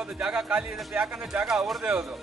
ಅದು ಜಾಗ ಖಾಲಿ ಇದೆ ಯಾಕಂದ್ರೆ ಜಾಗ ಅವ್ರದೇ ಅದು.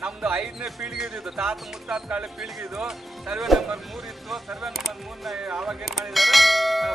ನಮ್ದು ಐದನೇ ಪೀಳಿಗೆ ಇದು. ತಾತ ಮುತ್ತಾತ ಕಾಲ ಪೀಳಿಗೆ ಇದು. ಸರ್ವೆ ನಂಬರ್ ಮೂರ್ ಇತ್ತು. ಸರ್ವೆ ನಂಬರ್ ಮೂರ್ನ ಅವಾಗ ಏನ್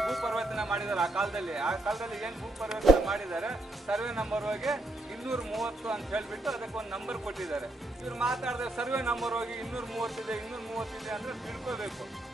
ಭೂ ಪರಿವರ್ತನೆ ಮಾಡಿದ್ದಾರೆ ಆ ಕಾಲದಲ್ಲಿ. ಆ ಕಾಲದಲ್ಲಿ ಏನ್ ಭೂ ಪರಿವರ್ತನೆ ಮಾಡಿದ್ದಾರೆ? ಸರ್ವೆ ನಂಬರ್ ಹೋಗಿ ಇನ್ನೂರ ಮೂವತ್ತು ಅಂತ ಹೇಳ್ಬಿಟ್ಟು ಅದಕ್ಕೆ ಒಂದು ನಂಬರ್ ಕೊಟ್ಟಿದ್ದಾರೆ. ಇವ್ರು ಮಾತಾಡಿದ್ರೆ ಸರ್ವೆ ನಂಬರ್ ಹೋಗಿ ಇನ್ನೂರ ಮೂವತ್ತಿದೆ ಇನ್ನೂರ ಮೂವತ್ತಿದೆ ಅಂದ್ರೆ ತಿಳ್ಕೋಬೇಕು.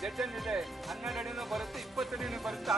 ಜಡ್ಜನ್ ಇದೆ. ಹನ್ನೆರಡು ಅಡಿನೂ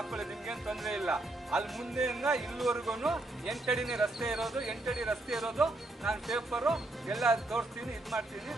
ಹಾಕೊಳ್ಳಿ ನಿಮ್ಗೇನು ತೊಂದರೆ ಇಲ್ಲ. ಅಲ್ಲಿ ಮುಂದೆಯಿಂದ ಇಲ್ಲಿವರೆಗೂ ಎಂಟಡಿನೇ ರಸ್ತೆ ಇರೋದು, ಎಂಟಡಿ ರಸ್ತೆ ಇರೋದು. ನಾನು ಪೇಪರು ಎಲ್ಲ ತೋರಿಸ್ತೀನಿ, ಇದು ಮಾಡ್ತೀನಿ.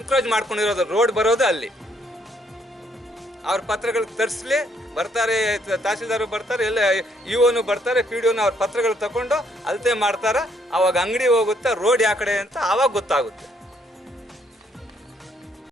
ಎನ್ಕ್ರೋಜ್ ಮಾಡ್ಕೊಂಡಿರೋದು, ರೋಡ್ ಬರೋದು ಅಲ್ಲಿ. ಅವ್ರ ಪತ್ರಗಳು ತರಿಸ್ಲಿ, ಬರ್ತಾರೆ, ತಹಸೀಲ್ದಾರ್ ಬರ್ತಾರೆ, ಎಲ್ಲ ಇಒನು ಬರ್ತಾರೆ, ಪಿ ಡಿ ಅವ್ರ ಪತ್ರಗಳು ತಗೊಂಡು ಅಳತೆ ಮಾಡ್ತಾರೆ. ಅವಾಗ ಅಂಗಡಿ ಹೋಗುತ್ತೆ, ರೋಡ್ ಯಾವ ಕಡೆ ಅಂತ ಆವಾಗ ಗೊತ್ತಾಗುತ್ತೆ.